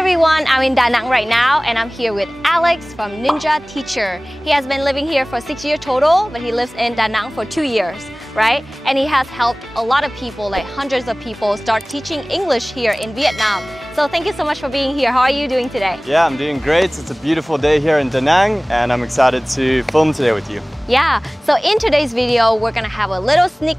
everyone, I'm in Da Nang right now and I'm here with Alex from Ninja Teacher. He has been living here for six years total, but he lives in Da Nang for two years, right? And he has helped a lot of people, like hundreds of people, start teaching English here in Vietnam. So thank you so much for being here. How are you doing today? Yeah, I'm doing great. It's a beautiful day here in Da Nang and I'm excited to film today with you. Yeah, so in today's video, we're gonna have a little sneak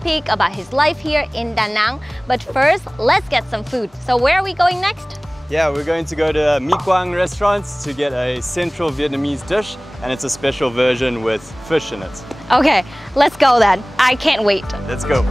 peek about his life here in Da Nang. But first, let's get some food. So where are we going next? Yeah, we're going to go to uh, Mi Quang restaurants to get a central Vietnamese dish and it's a special version with fish in it. Okay, let's go then. I can't wait. Let's go.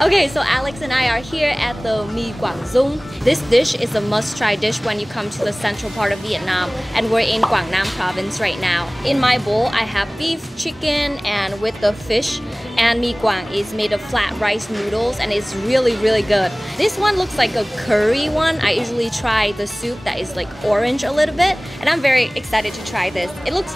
Okay, so Alex and I are here at the Mi Quang Dung. This dish is a must-try dish when you come to the central part of Vietnam, and we're in Quang Nam province right now. In my bowl, I have beef, chicken, and with the fish, and Mi Quang is made of flat rice noodles, and it's really, really good. This one looks like a curry one. I usually try the soup that is like orange a little bit, and I'm very excited to try this. It looks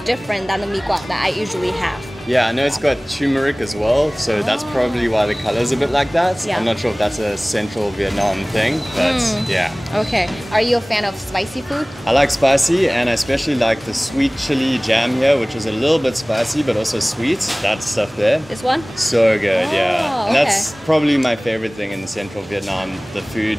different than the Mi Quang that I usually have. Yeah, I know it's got turmeric as well, so that's ah. probably why the color's a bit like that. Yeah. I'm not sure if that's a central Vietnam thing, but hmm. yeah. Okay, are you a fan of spicy food? I like spicy and I especially like the sweet chili jam here, which is a little bit spicy but also sweet. That stuff there. This one? So good, yeah. Oh, And that's probably my favorite thing in the central Vietnam. The food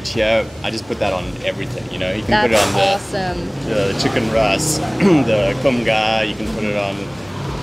here, I just put that on everything, you know. You can That's put it on the awesome. the chicken rice, the com ga, you can put it on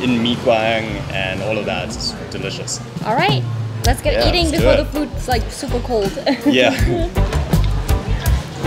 in mi quang and all of that. It's delicious. All right, let's get Yeah, eating let's before the food's like super cold. Yeah.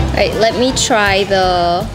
All right, let me try the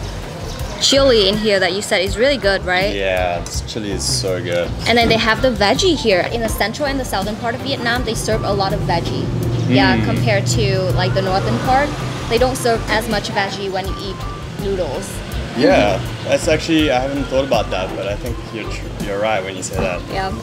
chili in here that you said is really good, right? yeah, this chili is so good. And then they have the veggie here. In the central and the southern part of Vietnam, they serve a lot of veggie. Yeah, Mm. compared to like the northern part, they don't serve as much veggie when you eat noodles. Yeah, that's actually I haven't thought about that, but I think you're tr- you're right when you say that. Yeah. Um,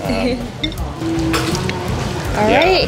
All yeah. right.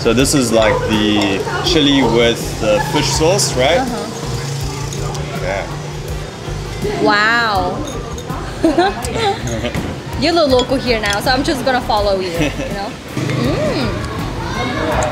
so this is like the chili with the fish sauce, right? Uh-huh. Yeah. Wow. You're the local here now, so I'm just gonna follow you. You know. Mm.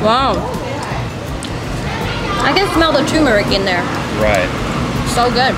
Wow. I can smell the turmeric in there. Right. So good.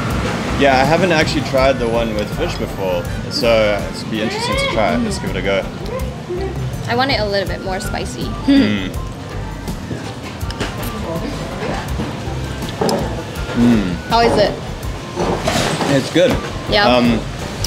Yeah, I haven't actually tried the one with fish before, so it'd be interesting to try it. Let's give it a go. I want it a little bit more spicy. Hmm. How is it? It's good. Yeah. Um,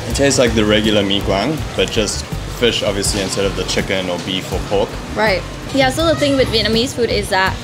it tastes like the regular mi quang, but just fish, obviously, instead of the chicken or beef or pork. Right. Yeah, so the thing with Vietnamese food is that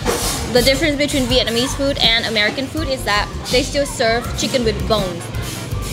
the difference between Vietnamese food and American food is that they still serve chicken with bones.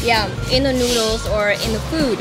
Yeah, in the noodles or in the food.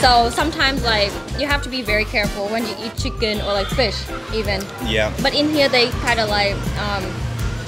So sometimes like you have to be very careful when you eat chicken or like fish even. Yeah. But in here they kind of like um,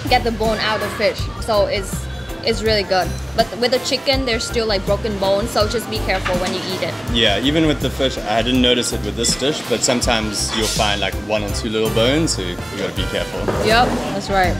get the bone out of fish, so it's it's really good. But with the chicken, there's still like broken bones, so just be careful when you eat it. Yeah, even with the fish, I didn't notice it with this dish, but sometimes you'll find like one or two little bones, so you gotta be careful. Yep, that's right.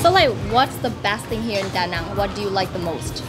So like, what's the best thing here in Da Nang? What do you like the most?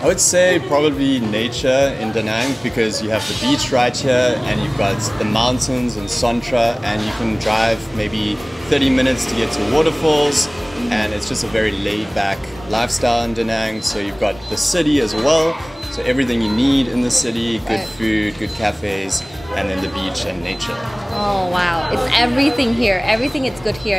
I would say probably nature in Da Nang because you have the beach right here and you've got the mountains and Sontra and you can drive maybe 30 minutes to get to waterfalls and it's just a very laid back lifestyle in Da Nang. So you've got the city as well. So everything you need in the city, good Right. food, good cafes, and then the beach and nature. Oh wow, it's everything here. Everything is good here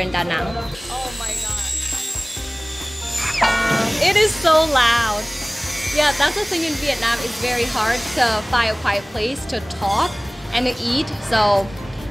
in Da Nang. Oh my god. It is so loud. Yeah, that's the thing in Vietnam. It's very hard to find a quiet place to talk and to eat. So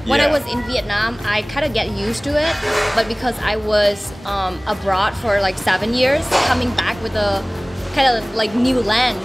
when I was in Vietnam, I kind of get used to it. But because I was um, abroad for like seven years, coming back with a kind of like new lens,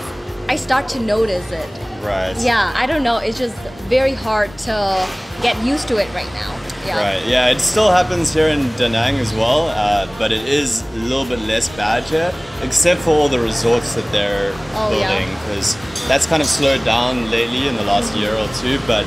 I start to notice it. Right. Yeah, I don't know. It's just very hard to get used to it right now. Yeah. Right, yeah, it still happens here in Da Nang as well, uh, but it is a little bit less bad here, except for all the resorts that they're Oh, yeah. building, because that's kind of slowed down lately in the last year or two, but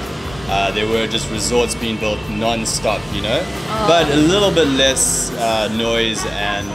uh, there were just resorts being built non-stop, you know? Oh. But a little bit less uh, noise and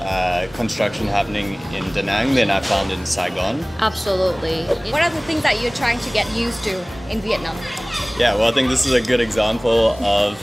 uh, construction happening in Da Nang than I found in Saigon. Absolutely. What are the things that you're trying to get used to in Vietnam? Yeah, well, I think this is a good example of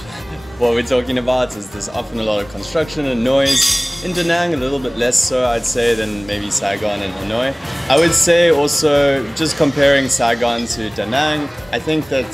what we're talking about is there's often a lot of construction and noise. In Da Nang, a little bit less so, I'd say, than maybe Saigon and Hanoi. I would say also, just comparing Saigon to Da Nang, I think that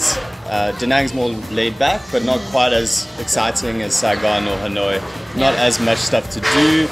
uh, Da Nang's more laid back, but not quite as exciting as Saigon or Hanoi. Not as much stuff to do.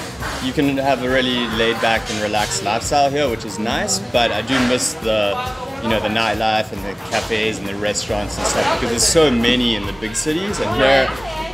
You can have a really laid back and relaxed lifestyle here, which is nice, but I do miss the you know the nightlife and the cafes and the restaurants and stuff because there's so many in the big cities and here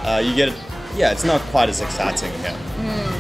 uh, you get yeah it's not quite as exciting here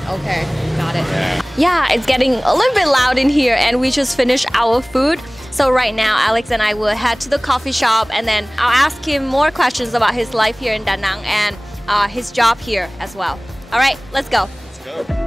Okay, got it. Yeah. it's getting a little bit loud in here and we just finished our food. So right now, Alex and I will head to the coffee shop and then I'll ask him more questions about his life here in Da Nang and uh, his job here as well. All right, let's go. let's go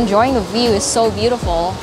enjoying the view. It's so beautiful.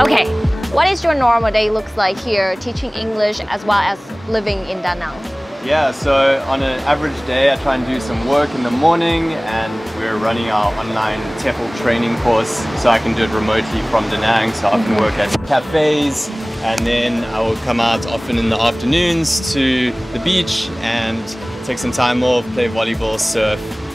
Okay, what is your normal day looks like here teaching English as well as living in Da Nang? Yeah, so on an average day, I try and do some work in the morning, and we're running our online TEFL training course, so I can do it remotely from Da Nang. So I can work at cafes, and then I will come out often in the afternoons to the beach and take some time off, play volleyball, surf,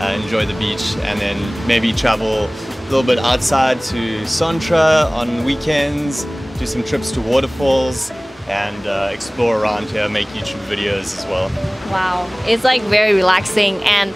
uh, enjoy the beach, and then maybe travel a little bit outside to Sontra on weekends, do some trips to waterfalls, and uh, explore around here, make YouTube videos as well. Wow, it's like very relaxing and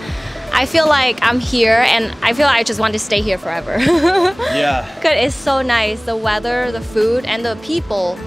I feel like I'm here and I feel like I just want to stay here forever. Yeah. Cause it's so nice. The weather, the food, and the people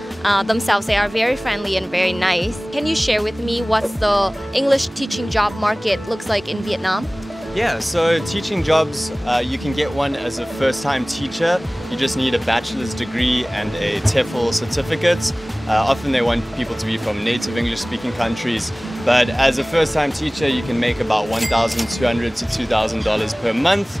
uh, themselves, they are very friendly and very nice. Can you share with me what's the English teaching job market looks like in Vietnam? Yeah, so teaching jobs, uh, you can get one as a first time teacher. You just need a bachelor's degree and a TEFL certificate. Uh, often they want people to be from native English speaking countries, but as a first time teacher, you can make about 1,200 to $2,000 per month.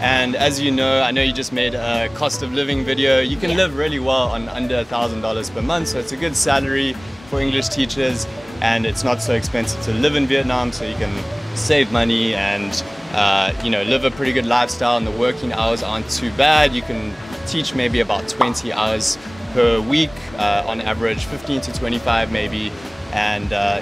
And as you know, I know you just made a cost of living video. You can Yeah. live really well on under $1,000 per month, so it's a good salary for English teachers, and it's not so expensive to live in Vietnam, so you can save money and uh, you know live a pretty good lifestyle. And the working hours aren't too bad. You can teach maybe about 20 hours per week uh, on average, 15 to 25 maybe. And uh,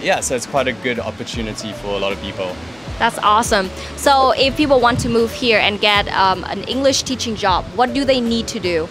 yeah, so it's quite a good opportunity for a lot of people. That's awesome. So if people want to move here and get um, an English teaching job, what do they need to do?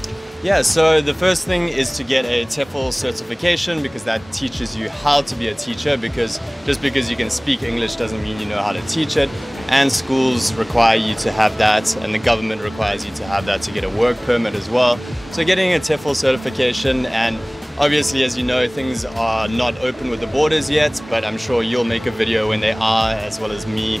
Yeah, so the first thing is to get a TEFL certification because that teaches you how to be a teacher because just because you can speak English doesn't mean you know how to teach it. And schools require you to have that and the government requires you to have that to get a work permit as well. So getting a TEFL certification and obviously as you know things are not open with the borders yet, but I'm sure you'll make a video when they are as well as me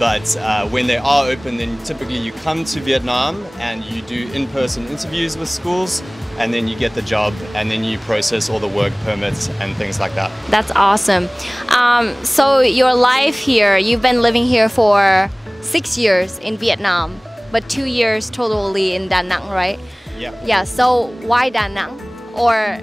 but uh, when they are open, then typically you come to Vietnam and you do in-person interviews with schools, and then you get the job, and then you process all the work permits and things like that. That's awesome. Um, so your life here, you've been living here for six years in Vietnam, but two years totally in Da Nang, right? Yeah. Yeah. So why Da Nang? Or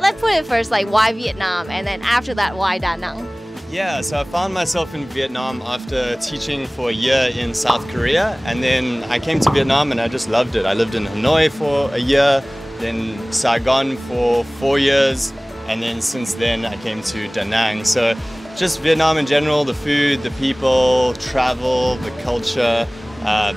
let's put it first, like why Vietnam, and then after that, why Da Nang? Yeah, so I found myself in Vietnam after teaching for a year in South Korea, and then I came to Vietnam and I just loved it. I lived in Hanoi for a year, then Saigon for four years, and then since then I came to Da Nang. So just Vietnam in general, the food, the people, travel, the culture, uh,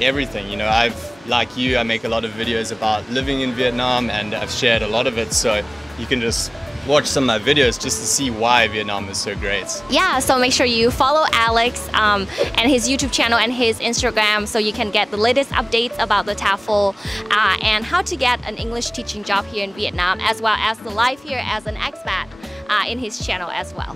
everything. You know, I've like you, I make a lot of videos about living in Vietnam, and I've shared a lot of it. So you can just watch some of my videos just to see why Vietnam is so great. Yeah, so make sure you follow Alex um, and his YouTube channel and his Instagram so you can get the latest updates about the TEFL uh, and how to get an English teaching job here in Vietnam, as well as the life here as an expat. Uh, in his channel as well.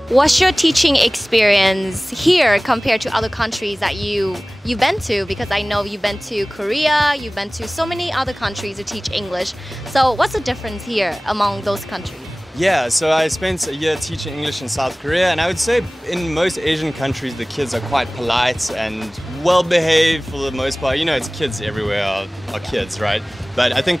What's your teaching experience here compared to other countries that you you've been to? Because I know you've been to Korea, you've been to so many other countries to teach English. So what's the difference here among those countries? Yeah, so I spent a year teaching English in South Korea, and I would say in most Asian countries the kids are quite polite and well behaved for the most part. You know, it's kids everywhere are, are kids, right? But I think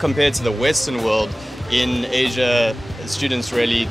compared to the Western world, in Asia, students really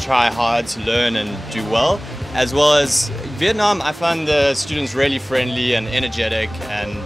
try hard to learn and do well, as well as Vietnam, I find the students really friendly and energetic and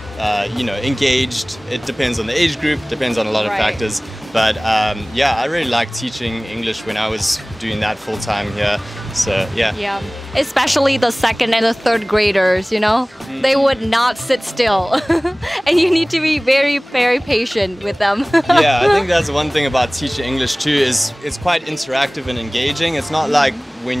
uh, you know engaged. It depends on the age group, depends on a lot of Right. factors. But um, yeah, I really liked teaching English when I was doing that full time here. So yeah. Yeah, especially the second and the third graders, you know, mm-hmm. they would not sit still, and you need to be very, very patient with them. yeah, I think that's one thing about teaching English too is it's quite interactive and engaging. It's not like mm-hmm. when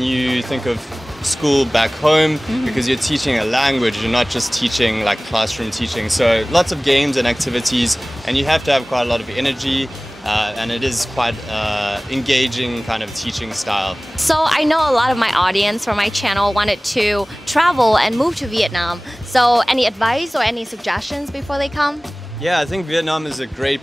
you think of school back home mm-hmm. because you're teaching a language, you're not just teaching like classroom teaching. So lots of games and activities, and you have to have quite a lot of energy. Uh, and it is quite uh, engaging kind of teaching style. So I know a lot of my audience from my channel wanted to travel and move to Vietnam. So any advice or any suggestions before they come? Yeah, I think Vietnam is a great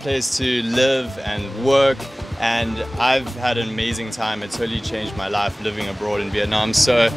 place to live and work, and I've had an amazing time. It totally changed my life living abroad in Vietnam. So,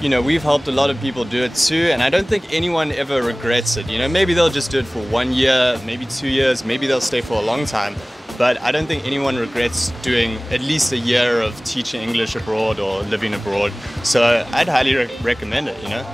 you know, we've helped a lot of people do it too, and I don't think anyone ever regrets it. You know, maybe they'll just do it for one year, maybe two years, maybe they'll stay for a long time. But I don't think anyone regrets doing at least a year of teaching English abroad or living abroad. So I'd highly re- recommend it, you know?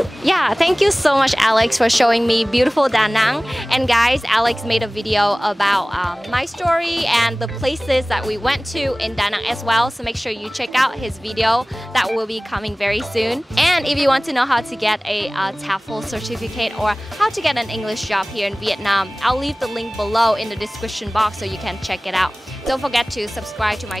Yeah, thank you so much, Alex, for showing me beautiful Da Nang. And guys, Alex made a video about um, my story and the places that we went to in Da Nang as well. So make sure you check out his video that will be coming very soon. And if you want to know how to get a uh, TEFL certificate or how to get an English job here in Vietnam, I'll leave the link below in the description box so you can check it out. Don't forget to subscribe to my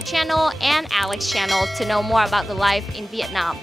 channel and Alex's channel to know more about the life in Vietnam.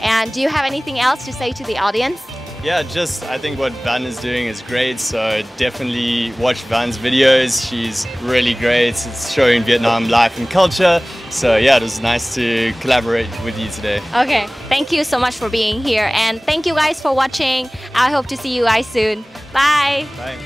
And do you have anything else to say to the audience? Yeah, just I think what Van is doing is great. So definitely watch Van's videos. She's really great. It's showing Vietnam life and culture. So yeah, it was nice to collaborate with you today. Okay, thank you so much for being here. And thank you guys for watching. I hope to see you guys soon. Bye. Bye.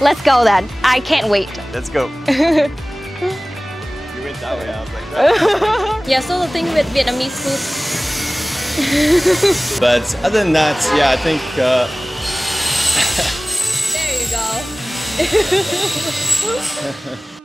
Let's go then. I can't wait. Let's go. you went that way. I was like that. Yeah, so the thing with Vietnamese food. but other than that, yeah, I think. Uh, There you go.